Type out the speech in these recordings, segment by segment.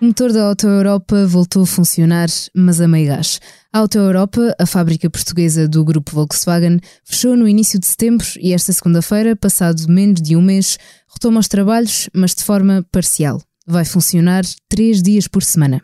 O motor da Auto Europa voltou a funcionar, mas a meio gás. A Auto Europa, a fábrica portuguesa do grupo Volkswagen, fechou no início de setembro e esta segunda-feira, passado menos de um mês, retoma os trabalhos, mas de forma parcial. Vai funcionar três dias por semana.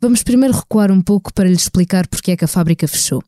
Vamos primeiro recuar um pouco para lhe explicar porque é que a fábrica fechou.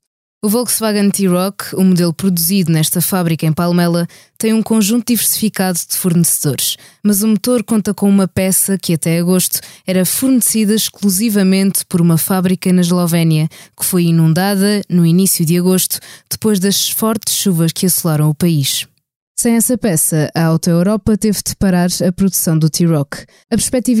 O Volkswagen T-Roc, o modelo produzido nesta fábrica em Palmela, tem um conjunto diversificado de fornecedores, mas o motor conta com uma peça que até agosto era fornecida exclusivamente por uma fábrica na Eslovénia, que foi inundada no início de agosto, depois das fortes chuvas que assolaram o país. Sem essa peça, a Auto Europa teve de parar a produção do T-Rock. A perspectiva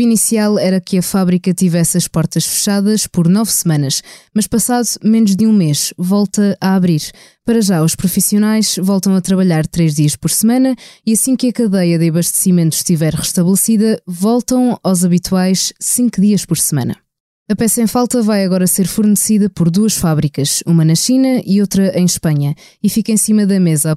inicial era que a fábrica tivesse as portas fechadas por nove semanas, mas passado menos de um mês, volta a abrir. Para já, os profissionais voltam a trabalhar três dias por semana e assim que a cadeia de abastecimento estiver restabelecida, voltam aos habituais cinco dias por semana. A peça em falta vai agora ser fornecida por duas fábricas, uma na China e outra em Espanha, e fica em cima da mesa a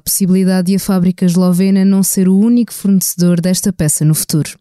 possibilidade de a fábrica eslovena não ser o único fornecedor desta peça no futuro.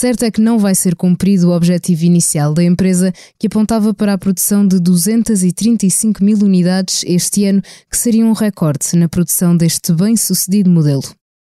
Certo é que não vai ser cumprido o objetivo inicial da empresa, que apontava para a produção de 235 mil unidades este ano, que seria um recorde na produção deste bem-sucedido modelo.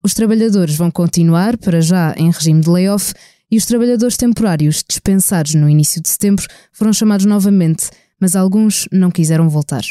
Os trabalhadores vão continuar, para já, em regime de layoff e os trabalhadores temporários dispensados no início de setembro foram chamados novamente, mas alguns não quiseram voltar.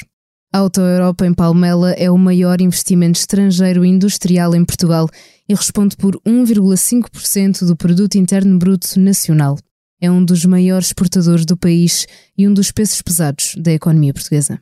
A Auto Europa em Palmela é o maior investimento estrangeiro industrial em Portugal e responde por 1,5% do produto interno bruto nacional. É um dos maiores exportadores do país e um dos pesos pesados da economia portuguesa.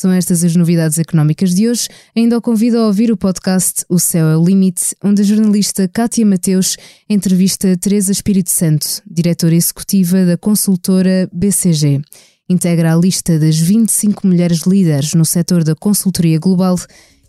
São estas as novidades económicas de hoje. Ainda o convido a ouvir o podcast O Céu é o Limite, onde a jornalista Kátia Mateus entrevista Teresa Espírito Santo, diretora executiva da consultora BCG. Integra a lista das 25 mulheres líderes no setor da consultoria global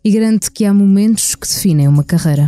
e garante que há momentos que definem uma carreira.